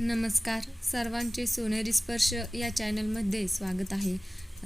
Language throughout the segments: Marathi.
नमस्कार. सर्वांचे सोनेरी स्पर्श या चॅनलमध्ये स्वागत आहे.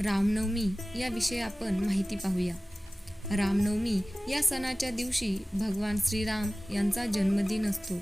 रामनवमी याविषयी आपण माहिती पाहूया. रामनवमी या सणाच्या दिवशी भगवान श्रीराम यांचा जन्मदिन असतो.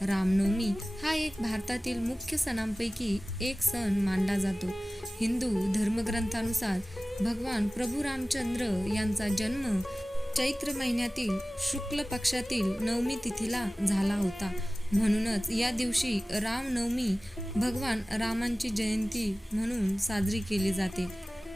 रामनवमी हा एक भारतातील मुख्य सणांपैकी एक सण मानला जातो. हिंदू धर्मग्रंथानुसार भगवान प्रभू रामचंद्र यांचा जन्म चैत्र महिन्यातील शुक्ल पक्षातील नवमी तिथीला झाला होता. म्हणूनच या दिवशी रामनवमी भगवान रामांची जयंती म्हणून साजरी केली जाते.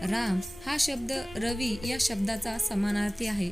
राम हा शब्द रवी या शब्दाचा समानार्थी आहे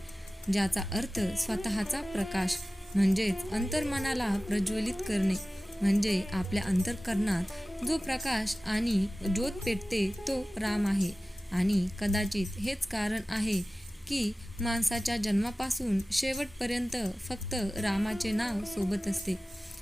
ज्याचा अर्थ स्वतःचा प्रकाश म्हणजेच अंतर्मनाला प्रज्वलित करणे. म्हणजे आपल्या अंतर्करणात जो प्रकाश आणि ज्योत पेटते तो राम आहे. आणि कदाचित हेच कारण आहे की माणसाच्या जन्मापासून शेवटपर्यंत फक्त रामाचे नाव सोबत असते.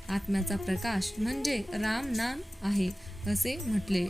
आत्म्याचा प्रकाश म्हणजे राम नाम आहे असे म्हटले.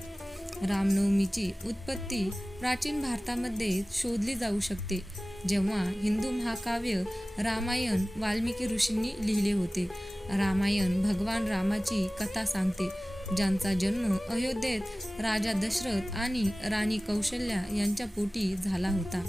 रामनवमीची उत्पत्ती प्राचीन भारतामध्ये शोधली जाऊ शकते. जेव्हा हिंदू महाकाव्य रामायण वाल्मिकी ऋषींनी लिहिले होते रामायण भगवान रामाची कथा सांगते ज्यांचा जन्म अयोध्येत राजा दशरथ आणि राणी कौशल्या यांच्या पोटी झाला होता.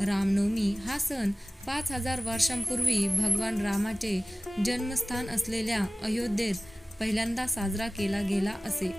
रामनवमी हा सण पाच हजार वर्षांपूर्वी भगवान रामाचे जन्मस्थान असलेल्या अयोध्येत पहिल्यांदा साजरा केला गेला असे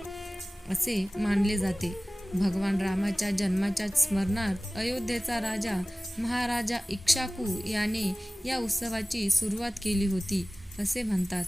असे मानले जाते. भगवान रामाच्या जन्माच्या स्मरणार्थ अयोध्येचा राजा महाराजा इक्षाकू याने या उत्सवाची सुरुवात केली होती असे म्हणतात.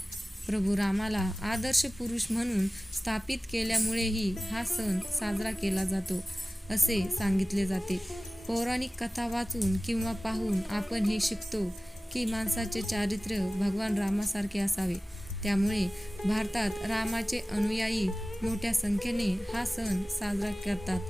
प्रभू रामाला आदर्श पुरुष म्हणून स्थापित केल्यामुळेही हा सण साजरा केला जातो असे सांगितले जाते. पौराणिक कथा वाचून किंवा पाहून आपण हे शिकतो की माणसाचे चारित्र्य भगवान रामासारखे असावे. त्यामुळे भारतात रामाचे अनुयायी मोठ्या संख्येने हा सण साजरा करतात.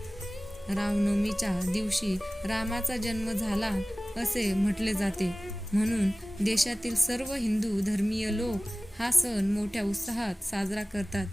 रामनवमीच्या दिवशी रामाचा जन्म झाला असे म्हटले जाते. म्हणून देशातील सर्व हिंदू धर्मीय लोक हा सण मोठ्या उत्साहात साजरा करतात.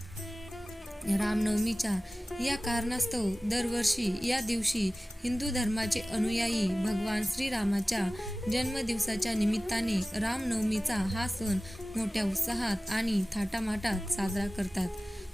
रामनवमीच्या या कारणास्तव दरवर्षी या दिवशी हिंदू धर्माचे अनुयायी भगवान श्रीरामाच्या जन्मदिवसाच्या निमित्ताने रामनवमीचा हा सण मोठ्या उत्साहात आणि थाटामाटात साजरा करतात.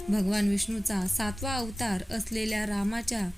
भगवान विष्णूचा सातवा अवतार असलेल्या रामाच्या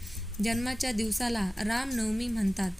जन्माच्या दिवसाला रामनवमी म्हणतात.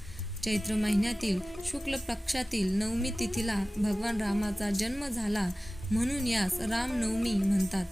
चैत्र महिन्यातील शुक्ल पक्षातील नवमी तिथीला भगवान रामाचा जन्म झाला म्हणून यास रामनवमी म्हणतात.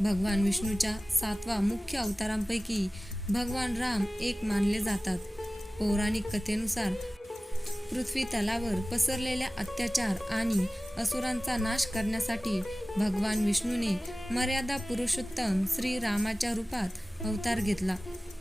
भगवान विष्णूच्या सातवा मुख्य अवतारांपैकी भगवान राम एक मानले जातात. पौराणिक कथेनुसार पृथ्वी तलावर पसरलेल्या अत्याचार आणि असुरांचा नाश करण्यासाठी भगवान विष्णूने मर्यादा पुरुषोत्तम श्री रामाच्या रूपात अवतार घेतला.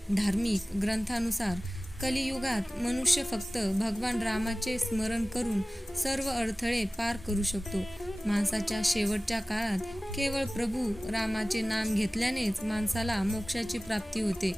धार्मिक ग्रंथानुसार कलियुगात मनुष्य फक्त भगवान रामाचे स्मरण करून सर्व अडथळे पार करू शकतो. माणसाच्या शेवटच्या काळात केवळ प्रभू रामाचे नाम घेतल्यानेच माणसाला मोक्षाची प्राप्ती होते.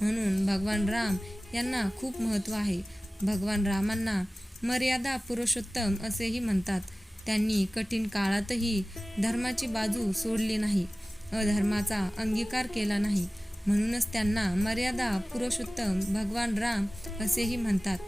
म्हणून भगवान राम यांना खूप महत्त्व आहे. भगवान रामांना मर्यादा पुरुषोत्तम असेही म्हणतात. त्यांनी कठीण काळातही धर्माची बाजू सोडली नाही. अधर्माचा अंगीकार केला नाही. म्हणूनच त्यांना मर्यादा पुरुषोत्तम भगवान राम असेही म्हणतात.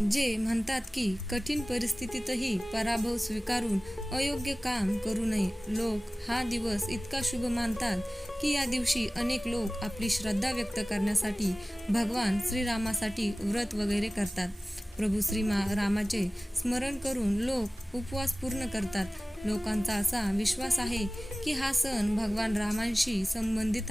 जे म्हणतात की कठीण परिस्थितीतही पराभव स्वीकारून अयोग्य काम करू नये. लोक हा दिवस इतका शुभ मानतात की या दिवशी अनेक लोक आपली श्रद्धा व्यक्त करण्यासाठी भगवान श्रीरामासाठी व्रत वगैरे करतात. प्रभू श्री मा रामाचे स्मरण करून लोक उपवास पूर्ण करतात. लोकांचा असा विश्वास आहे की हा सण भगवान रामांशी संबंधित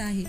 आहे.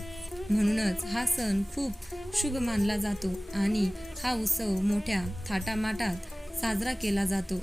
म्हणूनच हा सण खूप शुभ मानला जातो आणि हा उत्सव मोठ्या थाटामाटात साजरा केला जातो.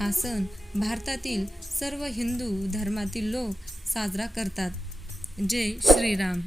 हा सण भारतातील सर्व हिंदू धर्मातील लोक साजरा करतात. जय श्रीराम.